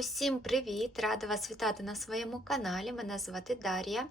Усім привіт! Рада вас вітати на своєму каналі. Мене звати Дар'я.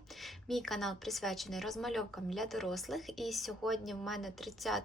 Мій канал присвячений розмальовкам для дорослих. І сьогодні в мене 30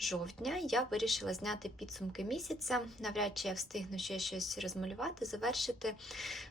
жовтня. Я вирішила зняти підсумки місяця. Навряд чи я встигну ще щось розмалювати, завершити.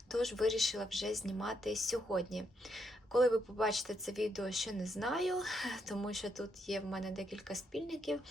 Тож вирішила вже знімати сьогодні. Коли ви побачите це відео, ще не знаю, тому що тут є в мене декілька спільників,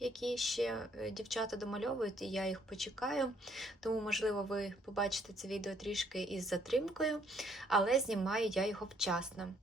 які ще е, дівчата домальовують, і я їх почекаю. Тому, можливо, ви побачите це відео трішки із затримкою, але знімаю я його вчасно.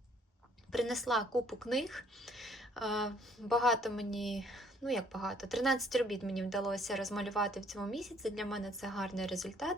Принесла купу книг. е, Багато мені, ну як багато, 13 робіт мені вдалося розмалювати в цьому місяці. Для мене це гарний результат.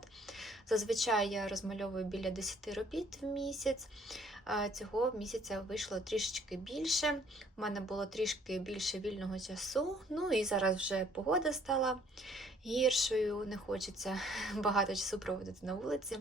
Зазвичай я розмальовую біля 10 робіт в місяць. Цього місяця вийшло трішечки більше. У мене було трішки більше вільного часу. Ну і зараз вже погода стала гіршою, не хочеться багато часу проводити на вулиці,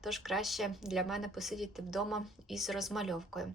тож краще для мене посидіти вдома із розмальовкою.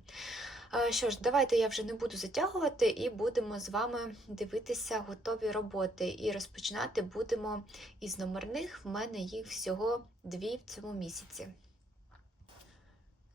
Е, Що ж, давайте я вже не буду затягувати і будемо з вами дивитися готові роботи. І розпочинати будемо із номерних. В мене їх всього дві в цьому місяці.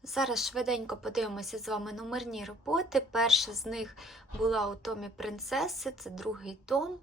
Зараз швиденько подивимося з вами номерні роботи. Перша з них була у томі Принцеси, це другий том,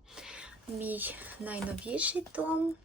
мій найновіший том.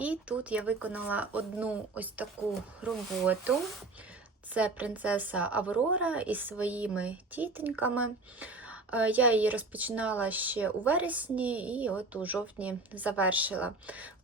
І тут я виконала одну ось таку роботу. Це принцеса Аврора із своїми тітеньками. Е, Я її розпочинала ще у вересні і от у жовтні завершила.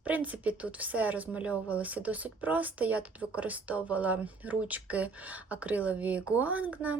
В принципі, тут все розмальовувалося досить просто. Я тут використовувала ручки акрилові Гуангна,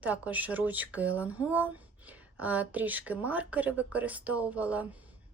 також ручки Ланго, е, трішки маркери використовувала.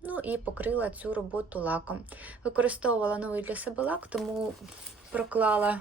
Ну і покрила цю роботу лаком. Використовувала новий для себе лак, тому проклала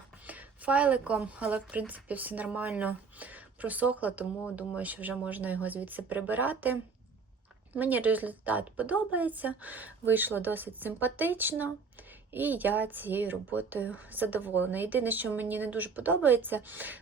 файликом, але, в принципі, все нормально просохло, тому думаю, що вже можна його звідси прибирати. Мені результат подобається, вийшло досить симпатично, і я цією роботою задоволена. Єдине, що мені не дуже подобається,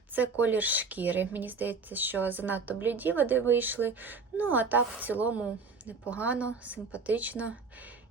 це колір шкіри. Мені здається, що занадто бліді води вийшли. Ну, а так, в цілому, непогано, симпатично,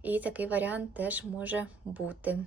і такий варіант теж може бути.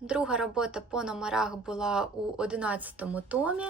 Друга робота по номерах була у 11 томі.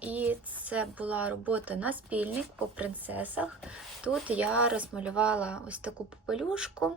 І це була робота на спільник по принцесах. Тут я розмалювала ось таку попелюшку.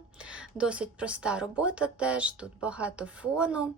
Досить проста робота теж, тут багато фону.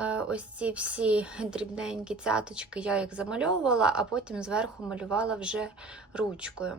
Е, Ось ці всі дрібненькі цяточки я їх замальовувала, а потім зверху малювала вже ручкою.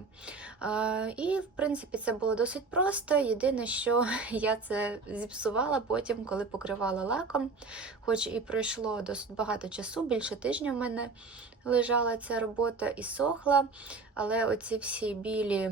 Е, І, в принципі, це було досить просто. Єдине, що я це зіпсувала потім, коли покривала лаком. Хоч і пройшло досить багато часу, більше тижня в мене лежала ця робота і сохла, але оці всі білі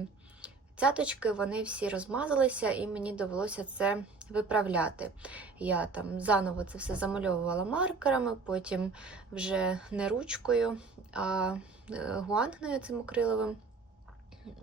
цяточки, вони всі розмазалися, і мені довелося це виправляти. Я там заново це все замальовувала маркерами, потім вже не ручкою, а е, гуангною цим акриловим.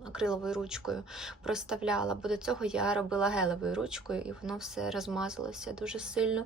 Акриловою ручкою проставляла, бо до цього я робила гелевою ручкою, і воно все розмазалося дуже сильно.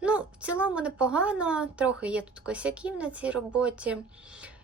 Ну, в цілому непогано, трохи є тут косяків на цій роботі.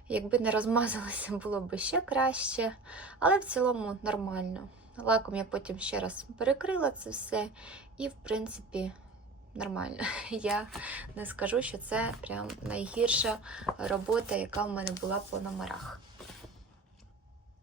Якби не розмазалося, було б ще краще. Але в цілому нормально. Лаком я потім ще раз перекрила це все, і, в принципі, нормально. Я не скажу, що це прям найгірша робота, яка в мене була по номерах.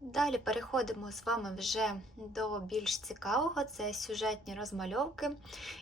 Далі переходимо з вами вже до більш цікавого, це сюжетні розмальовки.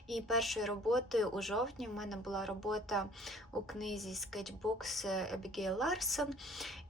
І першою роботою у жовтні в мене була робота у книзі Sketchbox Ебігейл Ларсон.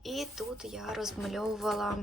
І тут я розмальовувала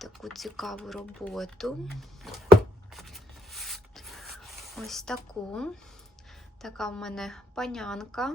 таку цікаву роботу. Ось таку. Така в мене панянка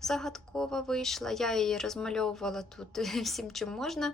загадкова вийшла. Я її розмальовувала тут всім, чим можна.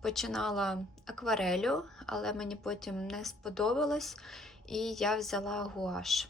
Починала акварелю, але мені потім не сподобалось. І я взяла гуаш.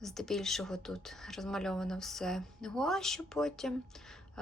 Здебільшого тут розмальовано все гуашу потім.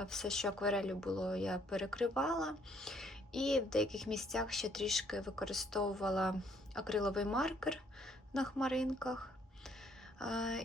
Все, що акварелю було, я перекривала. І в деяких місцях ще трішки використовувала акриловий маркер на хмаринках.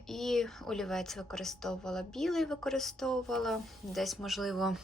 І олівець використовувала, білий використовувала, десь, можливо,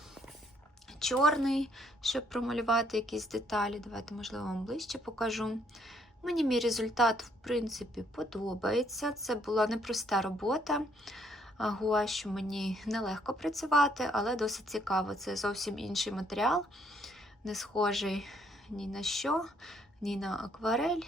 чорний, щоб промалювати якісь деталі. Давайте, можливо, вам ближче покажу. Мені мій результат, в принципі, подобається. Це була непроста робота. А, Гуашю мені нелегко працювати, але досить цікаво. Це зовсім інший матеріал, не схожий ні на що, ні на акварель.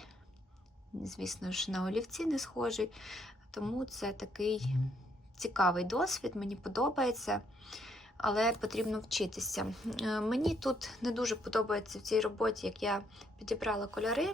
Звісно ж, на олівці не схожий. Тому це такий цікавий досвід, мені подобається, але потрібно вчитися. Е, Мені тут не дуже подобається в цій роботі, як я підібрала кольори.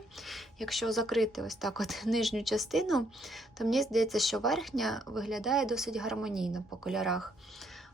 Якщо закрити ось так от нижню частину, то мені здається, що верхня виглядає досить гармонійно по кольорах.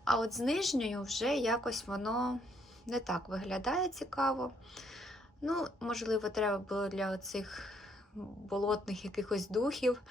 А от з нижньою вже якось воно не так виглядає цікаво. Ну, можливо, треба було для оцих болотних якихось духів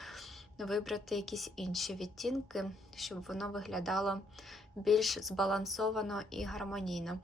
вибрати якісь інші відтінки, щоб воно виглядало більш збалансовано і гармонійно.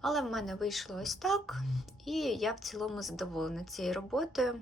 Але в мене вийшло ось так, і я в цілому задоволена цією роботою.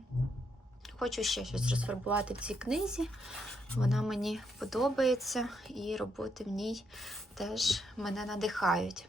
Хочу ще щось розфарбувати в цій книзі. Вона мені подобається, і роботи в ній теж мене надихають.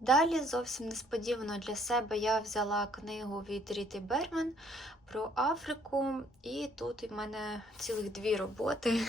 Далі, зовсім несподівано для себе, я взяла книгу від Ріти Бермен про Африку, і тут у мене цілих дві роботи.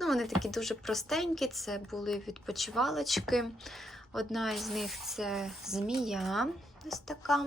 Ну, Вони такі дуже простенькі, це були відпочивалочки. Одна із них це змія, ось така.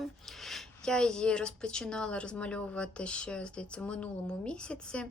Я її розпочинала розмальовувати ще, здається, в минулому місяці.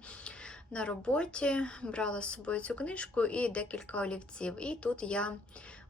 На роботі брала з собою цю книжку і декілька олівців. І тут я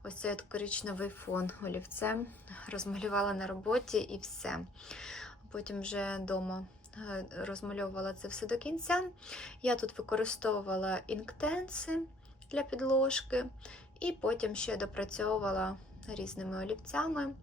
ось цей от коричневий фон олівцем розмалювала на роботі і все. Потім вже вдома розмальовувала це все до кінця. Я тут використовувала інктенси для підложки, і потім ще допрацьовувала різними олівцями,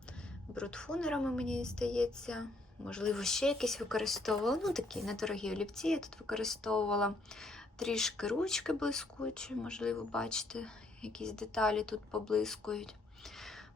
брудфунерами, мені здається. Можливо, ще якісь використовувала. Ну, такі недорогі олівці я тут використовувала. Трішки ручки блискучі, можливо, бачите, якісь деталі тут поблискують.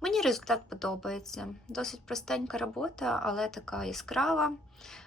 Мені результат подобається. Досить простенька робота, але така яскрава.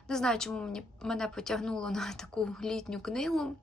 Не знаю, чому мені, мене потягнуло на таку літню книгу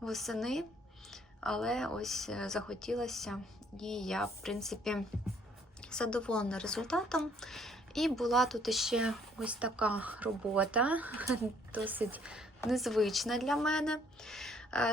восени, але ось е, захотілося, і я, в принципі, задоволена результатом. І була тут ще ось така робота, досить незвична для мене.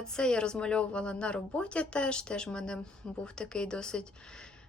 Це я розмальовувала на роботі теж. Теж в мене був такий досить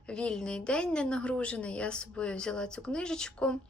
вільний день, не нагружений. Я з собою взяла цю книжечку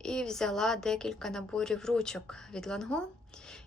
і взяла декілька наборів ручок від Ланго.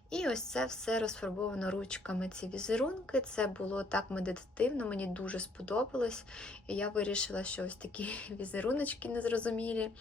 І ось це все розфарбовано ручками. Ці візерунки. Це було так медитативно, мені дуже сподобалось. І я вирішила, що ось такі візеруночки незрозумілі,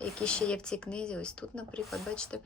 які ще є в цій книзі. Ось тут, наприклад, бачите,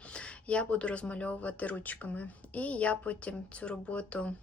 я буду розмальовувати ручками. І я потім цю роботу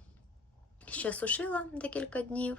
ще сушила декілька днів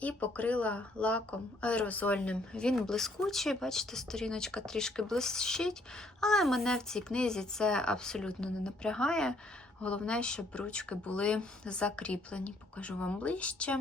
і покрила лаком аерозольним. Він блискучий, бачите, сторіночка трішки блищить, але мене в цій книзі це абсолютно не напрягає. Головне, щоб ручки були закріплені. Покажу вам ближче.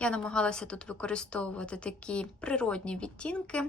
Я намагалася тут використовувати такі природні відтінки.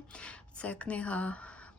Це книга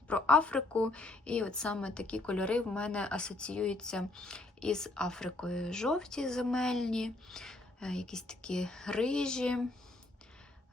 про Африку, і от саме такі кольори в мене асоціюються із Африкою. Жовті земельні, якісь такі рижі,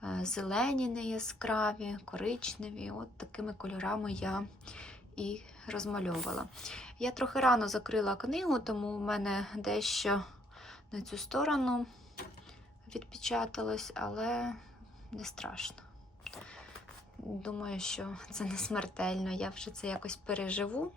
е, зелені неяскраві, коричневі. От такими кольорами я і розмальовувала. Я трохи рано закрила книгу, тому в мене дещо на цю сторону відпечаталось, але не страшно. Думаю, що це не смертельно, я вже це якось переживу.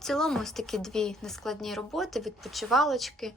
В цілому, ось такі дві нескладні роботи, відпочивалочки,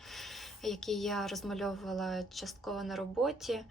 які я розмальовувала частково на роботі.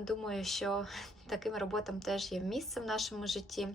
Думаю, що таким роботам теж є місце в нашому житті.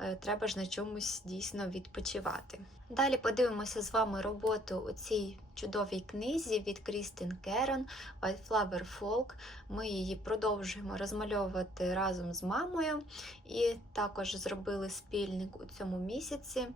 Е, Треба ж на чомусь дійсно відпочивати. Далі подивимося з вами роботу у цій чудовій книзі від Крістін Керон White Flower Folk. Ми її продовжуємо розмальовувати разом з мамою, і також зробили спільник у цьому місяці.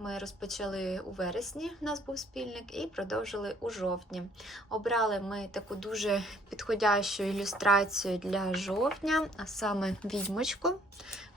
Ми розпочали у вересні, у нас був спільник, і продовжили у жовтні. Обрали ми таку дуже підходящу ілюстрацію для жовтня, а саме відьмочку,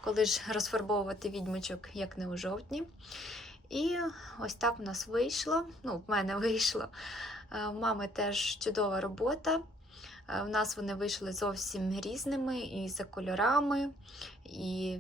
коли ж розфарбовувати відьмочок, як не у жовтні. І ось так в нас вийшло. Ну, в мене вийшло. Е, У мами теж чудова робота. Е, У нас вони вийшли зовсім різними і за кольорами, і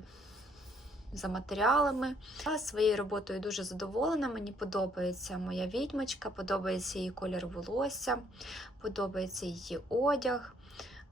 за матеріалами. Я своєю роботою дуже задоволена. Мені подобається моя відьмочка, подобається її колір волосся, подобається її одяг.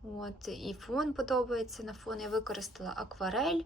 От, і фон подобається. На фон я використала акварель.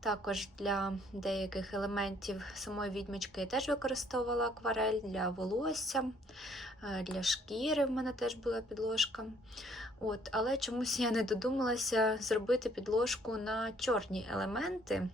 Також для деяких елементів самої відьмочки я теж використовувала акварель для волосся, е, для шкіри в мене теж була підложка. От, але чомусь я не додумалася зробити підложку на чорні елементи.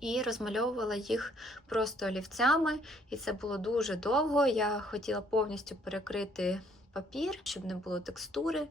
І розмальовувала їх просто олівцями, і це було дуже довго. Я хотіла повністю перекрити папір, щоб не було текстури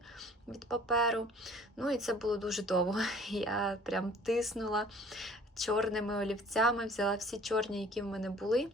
від паперу. Ну і це було дуже довго. Я прям тиснула чорними олівцями, взяла всі чорні, які в мене були.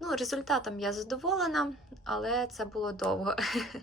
Ну, результатом я задоволена, але це було довго.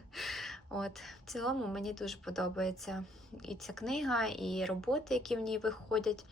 От, в цілому мені дуже подобається і ця книга, і роботи, які в ній виходять.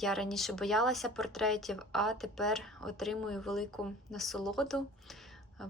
Я раніше боялася портретів, а тепер отримую велику насолоду,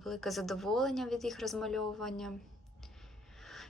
велике задоволення від їх розмальовування.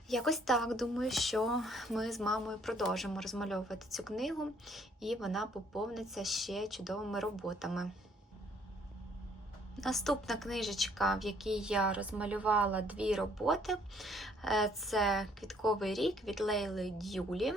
Якось так думаю, що ми з мамою продовжимо розмальовувати цю книгу, і вона поповниться ще чудовими роботами. Наступна книжечка, в якій я розмалювала дві роботи, е, це Квітковий рік від Лейли Дюлі.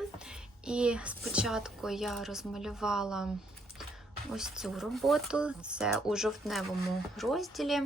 І спочатку я розмалювала ось цю роботу. Це у жовтневому розділі.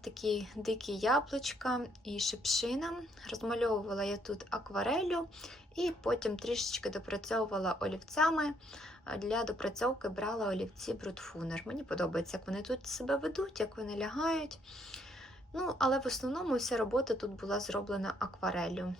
Такі дикі яблучка і шипшина. Розмальовувала я тут акварелю, і потім трішечки допрацьовувала олівцями. Для допрацьовки брала олівці Брутфунер. Мені подобається, як вони тут себе ведуть, як вони лягають. Ну, Але в основному вся робота тут була зроблена аквареллю.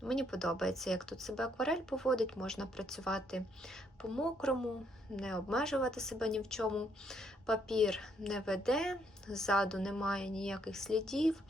Мені подобається, як тут себе акварель поводить, можна працювати по-мокрому, не обмежувати себе ні в чому. Папір не веде, ззаду немає ніяких слідів,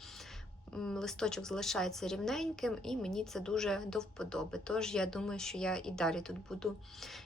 листочок залишається рівненьким, і мені це дуже до вподоби. Тож я думаю, що я і далі тут буду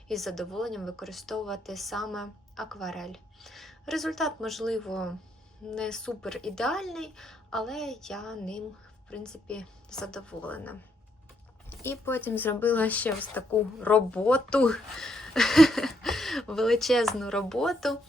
із задоволенням використовувати саме акварель. Результат, можливо, не супер ідеальний, але я ним, в принципі, задоволена. І потім зробила ще ось таку роботу, величезну роботу.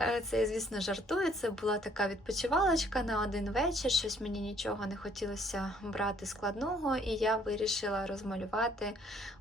Е, це, звісно, жартую. Це була така відпочивалочка на один вечір. Щось мені нічого не хотілося брати складного, і я вирішила розмалювати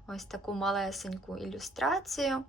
ось таку малесеньку ілюстрацію.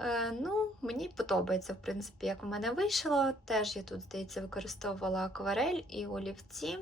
Е, ну, Мені подобається, в принципі, як в мене вийшло. Теж я тут, здається, використовувала акварель і олівці.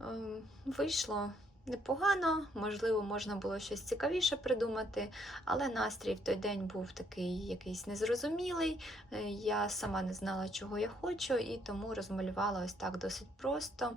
Ем, вийшло непогано, можливо, можна було щось цікавіше придумати, але настрій в той день був такий якийсь незрозумілий. Е, я сама не знала, чого я хочу, і тому розмалювала ось так досить просто.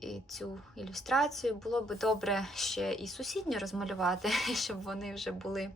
І Цю ілюстрацію було би добре ще і сусідньо розмалювати, щоб вони вже були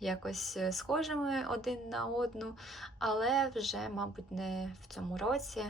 якось е, схожими один на одну, але вже, мабуть, не в цьому році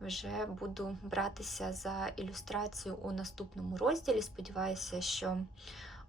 вже буду братися за ілюстрацію у наступному розділі. Сподіваюся, що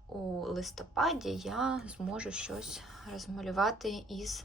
у листопаді я зможу щось розмалювати із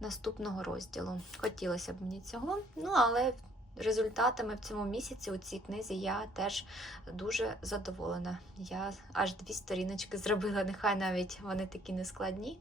наступного розділу. Хотілося б мені цього, ну, але результатами в цьому місяці у цій книзі я теж дуже задоволена. Я аж дві сторіночки зробила, нехай навіть вони такі нескладні,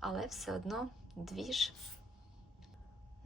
але все одно дві ж.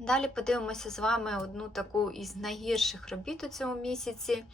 Далі подивимося з вами одну таку із найгірших робіт у цьому місяці.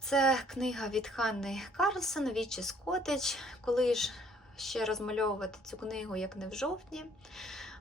Це книга від Ханни Карлсон Вічі Скотич. Коли ж ще розмальовувати цю книгу, як не в жовтні.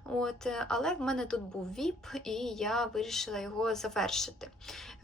От, Але в мене тут був ВІП, і я вирішила його завершити.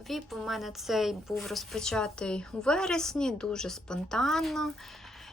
ВІП у мене цей був розпочатий у вересні, дуже спонтанно.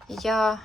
Я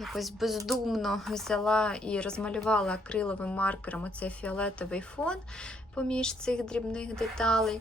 якось бездумно взяла і розмалювала акриловим маркером оцей фіолетовий фон поміж цих дрібних деталей,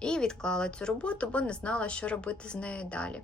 і відклала цю роботу, бо не знала, що робити з нею далі.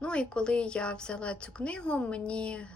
Ну і коли я взяла цю книгу, мені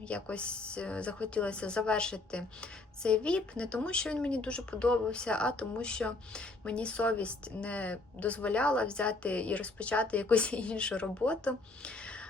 якось е, захотілося завершити цей віп, не тому, що він мені дуже подобався, а тому, що мені совість не дозволяла взяти і розпочати якусь іншу роботу.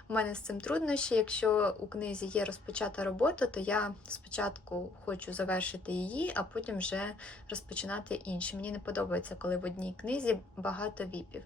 У мене з цим труднощі. Якщо у книзі є розпочата робота, то я спочатку хочу завершити її, а потім вже розпочинати інші. Мені не подобається, коли в одній книзі багато віпів.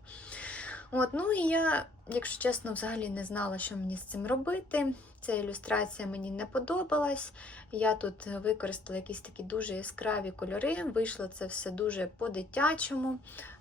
От, ну і я, якщо чесно, взагалі не знала, що мені з цим робити. Ця ілюстрація мені не подобалась. Я тут використала якісь такі дуже яскраві кольори. Вийшло це все дуже по-дитячому.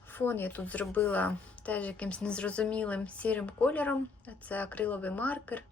Фон я тут зробила теж якимсь незрозумілим сірим кольором. Це акриловий маркер.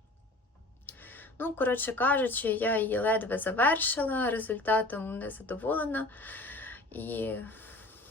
Ну, коротше кажучи, я її ледве завершила, результатом не задоволена. І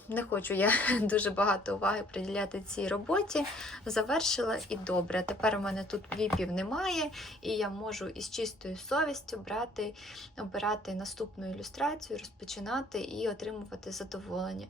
не хочу я дуже багато уваги приділяти цій роботі. Завершила і добре. Тепер у мене тут віпів немає, і я можу із чистою совістю брати, обирати наступну ілюстрацію, розпочинати і отримувати задоволення.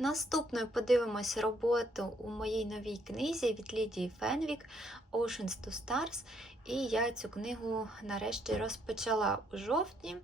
Наступною подивимося роботу у моїй новій книзі від Лідії Фенвік Oceans to Stars. І я цю книгу нарешті розпочала у жовтні.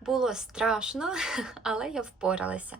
Було страшно, але я впоралася.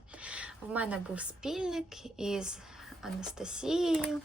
В мене був спільник із Анастасією,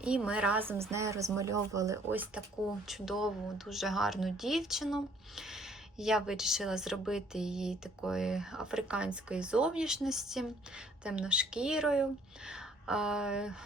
і ми разом з нею розмальовували ось таку чудову, дуже гарну дівчину. Я вирішила зробити її такої африканської зовнішності, темношкірою.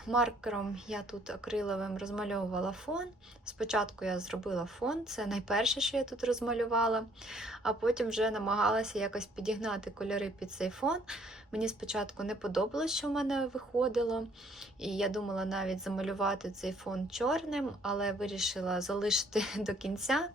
Маркером я тут акриловим розмальовувала фон. Спочатку я зробила фон, це найперше, що я тут розмалювала, а потім вже намагалася якось підігнати кольори під цей фон. Мені спочатку не подобалось, що в мене виходило, і я думала навіть замалювати цей фон чорним, але вирішила залишити до кінця,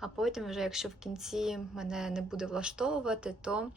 а потім, вже, якщо в кінці мене не буде влаштовувати, то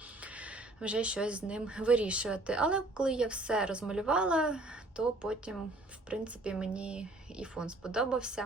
вже щось з ним вирішувати. Але коли я все розмалювала, то потім, в принципі, мені і фон сподобався.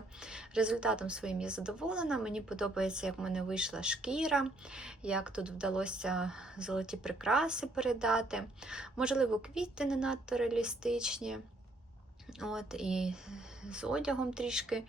Результатом своїм я задоволена. Мені подобається, як в мене вийшла шкіра, як тут вдалося золоті прикраси передати. Можливо, квіти не надто реалістичні. От, І з одягом трішки.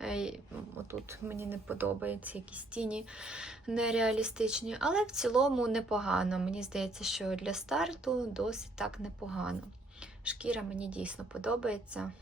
Е, Отут мені не подобається якісь тіні нереалістичні, але в цілому непогано. Мені здається, що для старту досить так непогано. Шкіра мені дійсно подобається.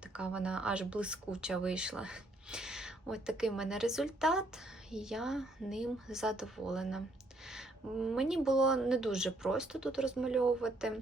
Така вона аж блискуча вийшла. Ось такий в мене результат, і я ним задоволена. Мені було не дуже просто тут розмальовувати.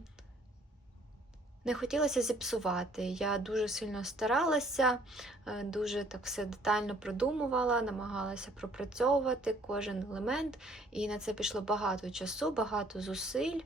Не хотілося зіпсувати. Я дуже сильно старалася, е, дуже так все детально продумувала, намагалася пропрацьовувати кожен елемент, і на це пішло багато часу, багато зусиль.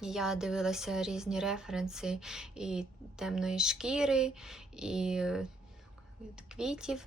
Я дивилася різні референси і темної шкіри, і квітів,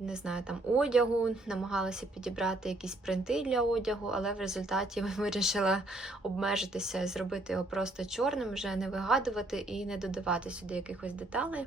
не знаю, там одягу, намагалася підібрати якісь принти для одягу, але в результаті вирішила обмежитися і зробити його просто чорним, вже не вигадувати і не додавати сюди якихось деталей.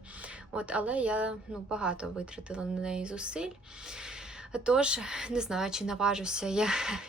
От, Але я ну, багато витратила на неї зусиль. Тож, не знаю, чи наважуся я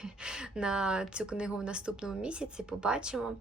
на цю книгу в наступному місяці, побачимо.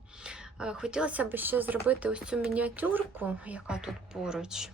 Е, хотілося б ще зробити ось цю мініатюрку, яка тут поруч.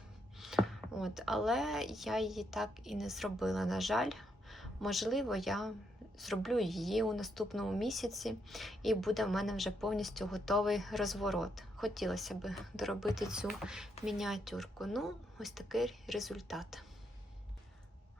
От, Але я її так і не зробила, на жаль. Можливо, я зроблю її у наступному місяці, і буде в мене вже повністю готовий розворот. Хотілося б доробити цю мініатюрку. Ну, ось такий результат.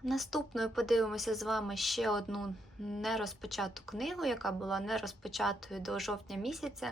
Наступною подивимося з вами ще одну нерозпочату книгу, яка була не розпочатою до жовтня місяця,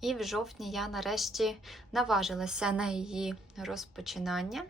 і в жовтні я нарешті наважилася на її розпочинання.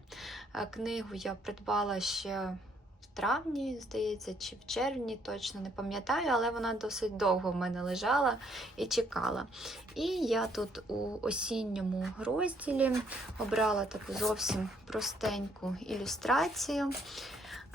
Е, книгу я придбала ще в травні, здається, чи в червні, точно не пам'ятаю, але вона досить довго в мене лежала і чекала. І я тут у осінньому розділі обрала таку зовсім простеньку ілюстрацію.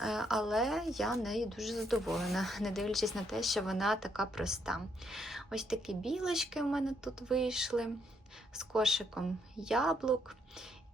Е, але я нею дуже задоволена, не дивлячись на те, що вона така проста. Ось такі білочки в мене тут вийшли з кошиком яблук.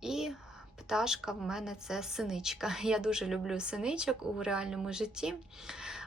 І пташка в мене це синичка. Я дуже люблю синичок у реальному житті.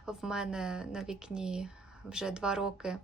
В мене на вікні вже два роки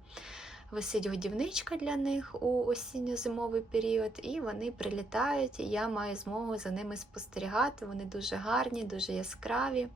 висить годівничка для них у осінньо-зимовий період, і вони прилітають, і я маю змогу за ними спостерігати. Вони дуже гарні, дуже яскраві,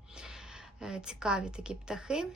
е, цікаві такі птахи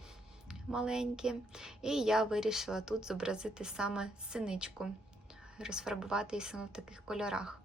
маленькі. І я вирішила тут зобразити саме синичку, розфарбувати її саме в таких кольорах.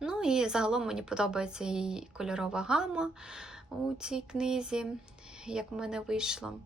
Ну і загалом мені подобається її кольорова гама у цій книзі, як в мене вийшло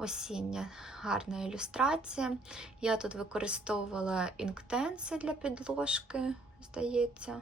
осіння гарна ілюстрація. Я тут використовувала інктенси для підложки, здається.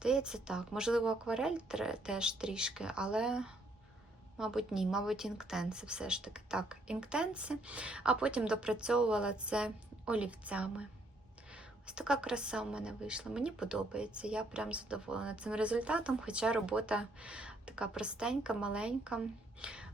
Здається, так. Можливо, акварель теж трішки, але, мабуть, ні, мабуть, інктенси все ж таки. Так, інктенси, а потім допрацьовувала це олівцями. Ось така краса в мене вийшла. Мені подобається, я прям задоволена цим результатом, хоча робота така простенька, маленька.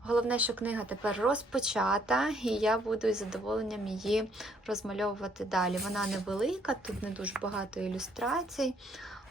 Головне, що книга тепер розпочата, і я буду із задоволенням її розмальовувати далі. Вона невелика, тут не дуже багато ілюстрацій.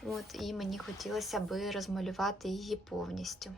От, і мені хотілося би розмалювати її повністю.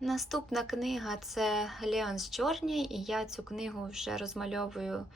Наступна книга це Леонс Чорній, і я цю книгу вже розмальовую,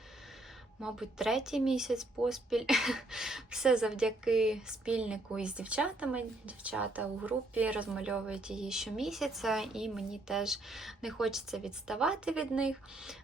мабуть, третій місяць поспіль. Все завдяки спільнику із дівчатами. Дівчата у групі розмальовують її щомісяця, і мені теж не хочеться відставати від них.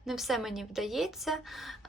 Не все мені вдається,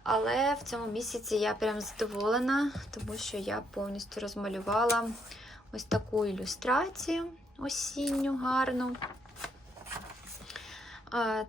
але в цьому місяці я прям задоволена, тому що я повністю розмалювала ось таку ілюстрацію осінню гарну.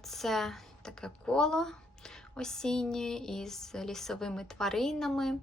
Це таке коло осіннє із лісовими тваринами,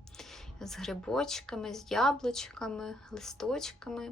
з грибочками, з яблучками, листочками.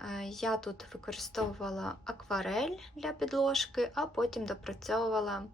Е, Я тут використовувала акварель для підложки, а потім допрацьовувала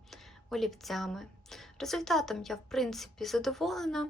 олівцями. Результатом я, в принципі, задоволена.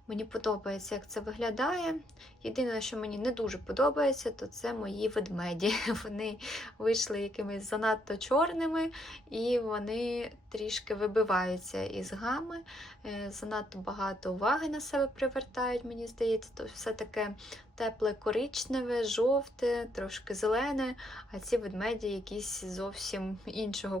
Мені подобається, як це виглядає. Єдине, що мені не дуже подобається, то це мої ведмеді. Вони вийшли якимись занадто чорними, і вони трішки вибиваються із гами. Е, Занадто багато уваги на себе привертають, мені здається, то все таке тепле коричневе, жовте, трошки зелене, а ці ведмеді якісь зовсім іншого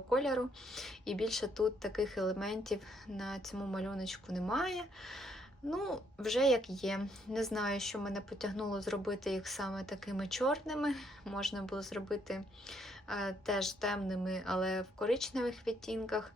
кольору. І більше тут таких елементів на цьому малюночку немає. Ну, вже як є. Не знаю, що мене потягнуло зробити їх саме такими чорними. Можна було зробити е, теж темними, але в коричневих відтінках.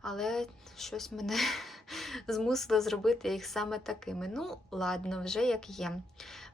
Але щось мене змусило зробити їх саме такими. Ну, ладно, вже як є.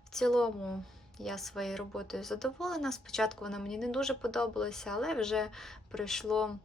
В цілому я своєю роботою задоволена. Спочатку вона мені не дуже подобалася, але вже пройшло.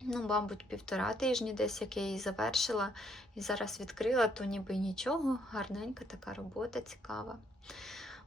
Ну, мабуть, півтора тижні десь, як я її завершила і зараз відкрила, то ніби нічого. Гарненька така робота, цікава.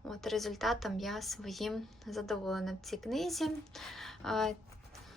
От Результатом я своїм задоволена в цій книзі.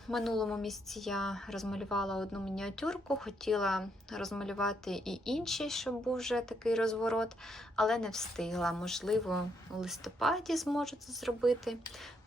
В минулому місяці я розмалювала одну мініатюрку, хотіла розмалювати і інший, щоб був вже такий розворот, але не встигла. Можливо, у листопаді зможу це зробити.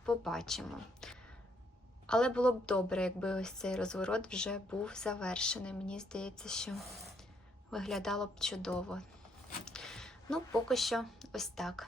Побачимо. Але було б добре, якби ось цей розворот вже був завершений. Мені здається, що виглядало б чудово. Ну, поки що ось так.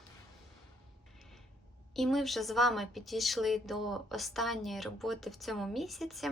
І ми вже з вами підійшли до останньої роботи в цьому місяці.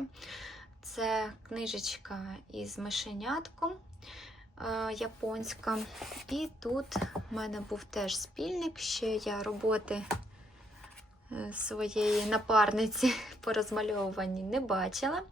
Це книжечка із мишенятком е, японська. І тут в мене був теж спільник, ще я роботи своєї напарниці по розмальовуванні не бачила.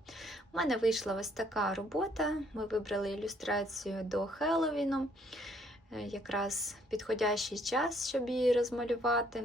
У мене вийшла ось така робота. Ми вибрали ілюстрацію до Хеллоуіну. Е, Якраз підходящий час, щоб її розмалювати.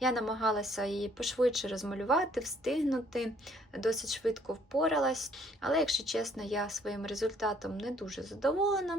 Я намагалася її пошвидше розмалювати, встигнути, досить швидко впоралась. Але, якщо чесно, я своїм результатом не дуже задоволена.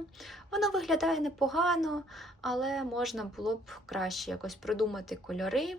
Воно виглядає непогано, але можна було б краще якось продумати кольори.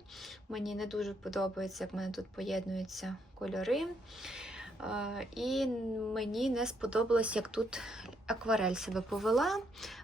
Мені не дуже подобається, як в мене тут поєднуються кольори. Е, І мені не сподобалось, як тут акварель себе повела.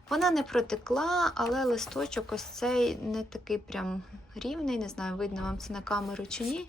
Вона не протекла, але листочок ось цей не такий прям рівний, не знаю, видно вам це на камеру чи ні.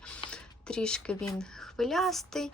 Трішки він хвилястий.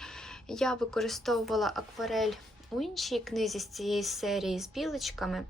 Я використовувала акварель у іншій книзі з цієї серії з білочками,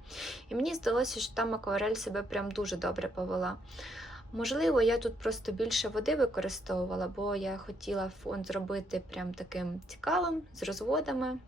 і мені здалося, що там акварель себе прям дуже добре повела. Можливо, я тут просто більше води використовувала, бо я хотіла фон зробити прям таким цікавим, з розводами.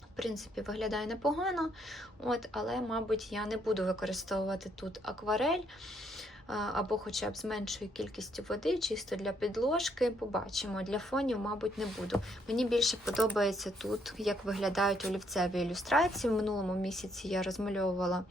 В принципі, виглядає непогано, от, але, мабуть, я не буду використовувати тут акварель або хоча б з меншою кількістю води, чисто для підложки. Побачимо. Для фонів, мабуть, не буду. Мені більше подобається тут, як виглядають олівцеві ілюстрації. В минулому місяці я розмальовувала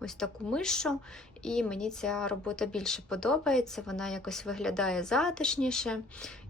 ось таку мишу, і мені ця робота більше подобається. Вона якось виглядає затишніше,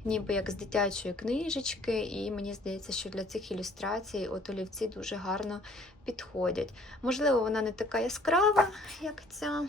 ніби як з дитячої книжечки. І мені здається, що для цих ілюстрацій от олівці дуже гарно підходять. Можливо, вона не така яскрава, як ця.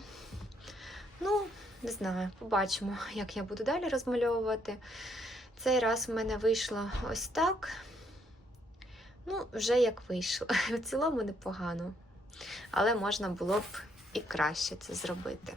Ну, не знаю, побачимо, як я буду далі розмальовувати. Цей раз в мене вийшло ось так. Ну, вже як вийшло. В цілому непогано. Але можна було б і краще це зробити.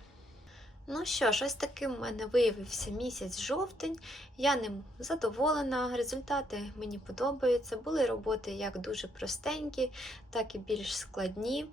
Ну що ж, ось таким у мене виявився місяць жовтень. Я ним задоволена. Результати мені подобаються. Були роботи як дуже простенькі, так і більш складні.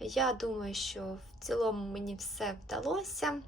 Я думаю, що в цілому мені все вдалося.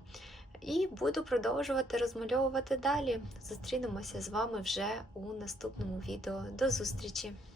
І буду продовжувати розмальовувати далі. Зустрінемося з вами вже у наступному відео. До зустрічі!